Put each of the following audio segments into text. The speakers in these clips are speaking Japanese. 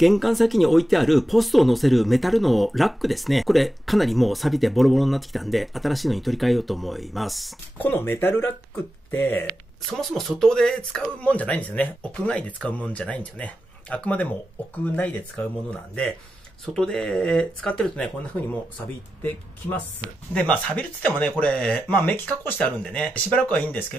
玄関先に置いてあるポストを載せるメタルのラックですね。これかなりもう錆びてボロボロになってきたんで、新しいのに取り替えようと思います。このメタルラックって、そもそも外で使うもんじゃないんですよね。屋外で使うもんじゃないんですよね。あくまでも屋内で使うものなんで、外で使ってるとね、こんな風にもう錆びてきます。で、まあ錆びるって言ってもね、これ、まあメッキ加工してあるんでね、しばらくはいいんですけ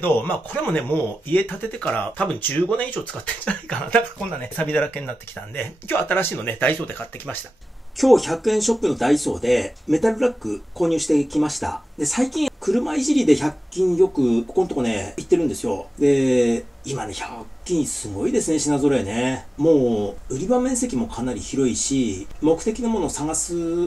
ど、まあこれもね、もう家建ててから多分15年以上使ってるんじゃないかな。だからこんなね、錆だらけになってきたんで、今日新しいのね、ダイソーで買ってきました。今日100円ショップのダイソーでメタルラック購入してきました。で、最近車いじりで100均よくここのとこね、行ってるんですよ。で、今ね、100均すごいですね、品揃えね。もう、売り場面積もかなり広いし、目的のものを探す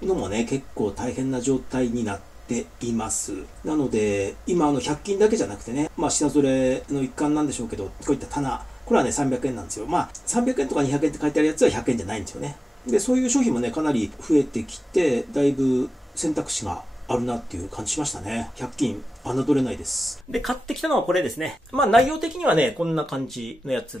のもね、結構大変な状態になっています。なので、今あの100均だけじゃなくてね、まあ品揃えの一環なんでしょうけど、こういった棚、これはね300円なんですよ。まあ300円とか200円って書いてあるやつは100円じゃないんですよね。で、そういう商品もね、かなり増えてきて、だいぶ選択肢があるなっていう感じしましたね。100均、侮れないです。で、買ってきたのはこれですね。まあ内容的にはね、こんな感じのやつ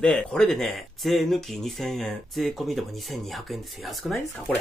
で、これでね、税抜き2000円、税込みでも2200円ですよ。安くないですかこれ。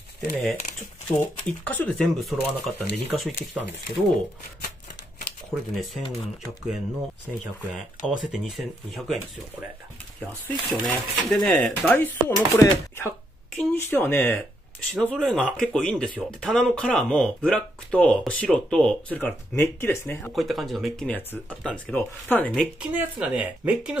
でね、ちょっと、1箇所で全部揃わなかったんで、2箇所行ってきたんですけど、これでね、1100円の1100円、合わせて2200円ですよ、これ。安いっすよね。でね、ダイソーのこれ、100均にしてはね、品揃えが結構いいんですよ。で棚のカラーも、ブラックと白と、それからメッキですね。こういった感じのメッキのやつあったんですけど、ただね、メッキのやつがね、メッキの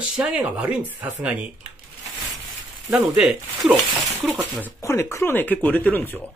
仕上げが悪いんです、さすがに。なので、黒、黒買ってます。これね、黒ね、結構売れてるんですよ。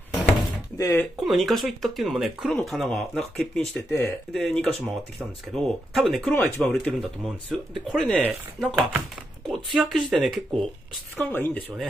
で、今度2箇所行ったっていうのもね、黒の棚がなんか欠品してて、で、2箇所回ってきたんですけど、多分ね、黒が一番売れてるんだと思うんですよ。で、これね、なんか、こう、艶消しでね、結構質感がいいんですよね。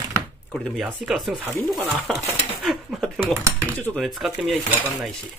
これでも安いからすぐ錆びんのかな？まあでも、一応ちょっとね、使ってみないとわかんないし。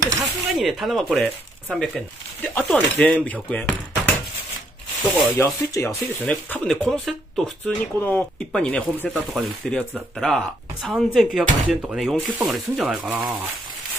で、さすがにね、棚はこれ300円。で、あとはね、全部100円。だから安いっちゃ安いですよね。多分ね、このセット普通にこの一般にね、ホームセンターとかで売ってるやつだったら、3980円とかね、4キュッパぐらいするんじゃないかな。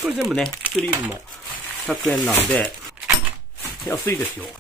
これ全部ね、スリーブも100円なんで、安いですよ。で、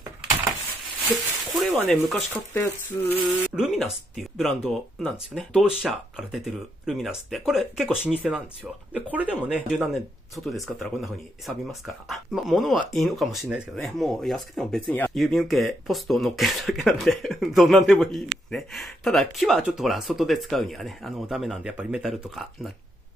これはね、昔買ったやつ、ルミナスっていうブランドなんですよね。同志社から出てるルミナスって、これ結構老舗なんですよ。で、これでもね、十何年外で使ったらこんな風に錆びますから。ま、物はいいのかもしれないですけどね。もう安くても別に郵便受け、ポストを乗っけるだけなんで どんなんでもいいね。ただ、木はちょっとほら、外で使うにはね、あの、ダメなんで、やっぱりメタルとかなっ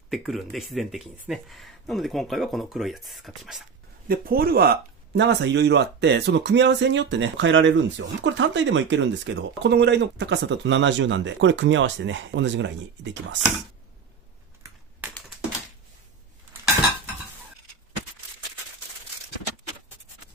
てくるんで、必然的にですね。なので今回はこの黒いやつ買ってきました。で、ポールは長さいろいろあって、その組み合わせによってね、変えられるんですよ。これ単体でもいけるんですけど、このぐらいの高さだと70なんで、これ組み合わせてね、同じぐらいにできます。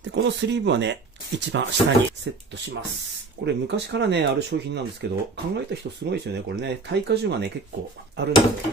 で、このスリーブはね、一番下にセットします。これ昔からね、ある商品なんですけど、考えた人すごいですよね。これね、耐荷重がね、結構あるんですよ。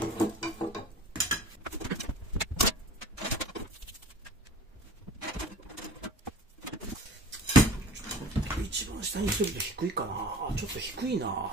下にすると低いかな、ちょっと低いなも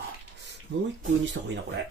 う一個上にした方がいいな、これ。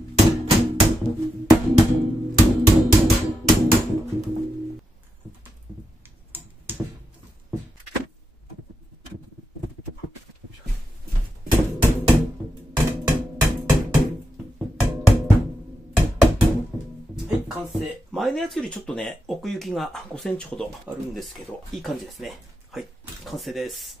完成。前のやつよりちょっとね、奥行きが5センチほどあるんですけど、いい感じですね。はい、完成です。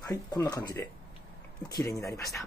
はい、こんな感じで、綺麗になりました。